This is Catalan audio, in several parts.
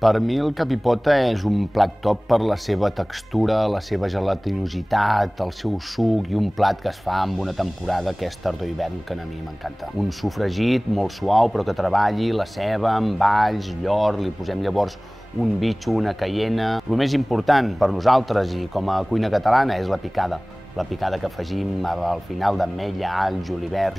Per mi el capipota és un plat top per la seva textura, la seva gelatinosità, el seu suc i un plat que es fa amb una temporada que és tardor-hivern, que a mi m'encanta. Un sofregit molt suau però que treballi la ceba amb alls, llor, li posem llavors un bitxo, una caiena. El més important per nosaltres i com a cuina catalana és la picada la picada que afegim al final d'ametlla, all, julivert.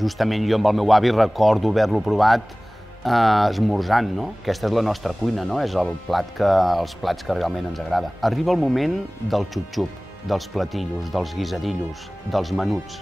Justament jo amb el meu avi recordo haver-lo provat eh, esmorzant, no? Aquesta és la nostra cuina, no? És el plat que, els plats que realment ens agrada. Arriba el moment del xup-xup, dels platillos, dels guisadillos, dels menuts.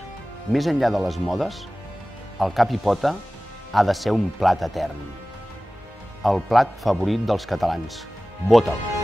Més enllà de les modes, el cap i pota ha de ser un plat etern. El plat favorit dels catalans. Bota'l!